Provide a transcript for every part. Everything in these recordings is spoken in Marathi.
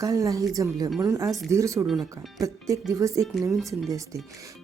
काल नाही जमलं म्हणून आज धीर सोडू नका. प्रत्येक दिवस एक नवीन संधी असते.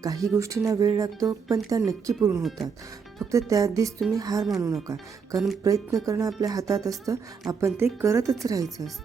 काही गोष्टींना वेळ लागतो पण त्या नक्की पूर्ण होतात. फक्त त्या आधीच तुम्ही हार मानू नका. कारण प्रयत्न करणं आपल्या हातात असतं आपण ते करतच राहायचं असतं.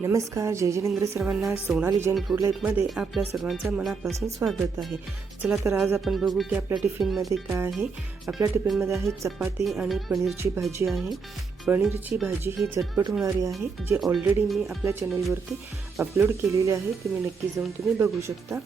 नमस्कार जय जिनेंद्र सर्वांना. सोनाली जैन फूड लाईफमध्ये आपल्या सर्वांचं मनापासून स्वागत आहे. चला तर आज आपण बघू की आपल्या टिफिनमध्ये काय आहे. आपल्या टिफिनमध्ये आहे चपाती आणि पनीरची भाजी आहे. पनीरची भाजी ही झटपट होणारी आहे जी ऑलरेडी मी आपल्या चॅनलवरती अपलोड केलेली आहे तुम्ही नक्की जाऊन तुम्ही बघू शकता.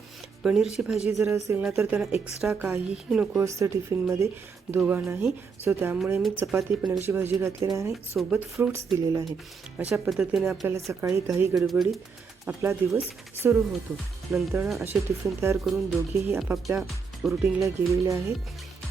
पनीरची भाजी जर असेल ना तर त्यांना एक्स्ट्रा काहीही नको असतं टिफिनमध्ये दोघांनाही. सो त्यामुळे मी चपाती पनीरची भाजी घातलेली आहे सोबत फ्रूट्स दिलेलं आहे. अशा पद्धतीने आपल्याला सकाळी काही गडबडीत आपला दिवस सुरू होतो. नंतर असे टिफिन तयार करून दोघेही आपापल्या रुटीनला गेलेले आहेत.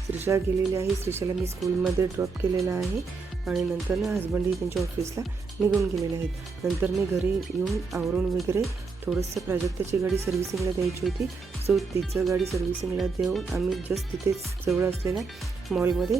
श्रीषा गेलेली आहे श्रीषाला मी स्कूलमध्ये ड्रॉप केलेला आहे. आणि नंतर ना हजबंडही त्यांच्या ऑफिसला निघून गेलेले आहेत. नंतर मी घरी येऊन आवरून वगैरे थोडंसं प्राजक्ताची गाडी सर्व्हिसिंगला द्यायची होती. सो तिचं गाडी सर्व्हिसिंगला देऊन आम्ही जस्ट तिथेच जवळ असलेल्या मॉलमध्ये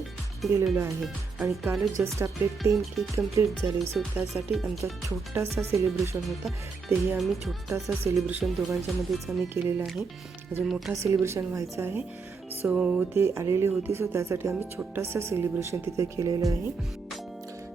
गेलेलो आहे. आणि कालच जस्ट आपले टेन के कंप्लीट झाले. सो त्यासाठी आमचा छोटासा सेलिब्रेशन होता. तेही आम्ही छोटासा सेलिब्रेशन दोघांच्यामध्येच आम्ही केलेलं आहे. अजून मोठा सेलिब्रेशन व्हायचं आहे. सो ती आलेली होती. सो त्यासाठी आम्ही छोटासा सेलिब्रेशन तिथे केलेलं आहे.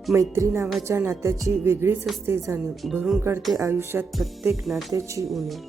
मैत्री नावाच्या नात्याची वेगळीच असते जाणीव. भरून काढते आयुष्यात प्रत्येक नात्याची उणीव.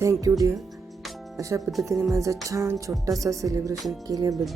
थँक्यू डिअर अशा पद्धतीने माझा छान छोटासा सेलिब्रेशन केल्याबद्दल.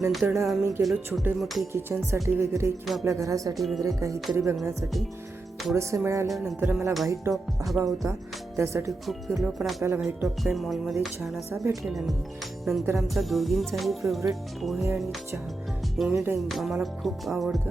नंतर ना आम्ही गेलो छोटे मोठे किचनसाठी वगैरे किंवा आपल्या घरासाठी वगैरे काहीतरी बघण्यासाठी. थोडंसं मिळालं नंतर मला व्हाईट टॉप हवा होता. त्यासाठी खूप फिरलो पण आपल्याला व्हाईट टॉप काही मॉलमध्ये छान असा भेटलेला नाही. नंतर आमचा दोघींचाही फेवरेट पोहे आणि चहा. एनी टाईम आम्हाला खूप आवडतं.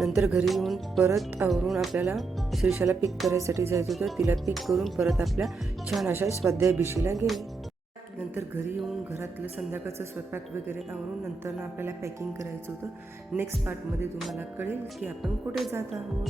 नंतर घरी येऊन परत आवरून आपल्याला श्रीषाला पिक करायसाठी जायचं होतं. तिला पिक करून परत आपल्या छान अशा स्वाध्याय भिशीला गेले. नंतर घरी येऊन घरातलं संध्याकाळचं स्वयंपाक वगैरे आवरून नंतर ना आपल्याला पॅकिंग करायचं होतं. नेक्स्ट पार्टमध्ये तुम्हाला कळेल की आपण कुठे जात आहोत.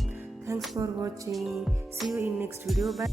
Thanks for watching see you in next video bye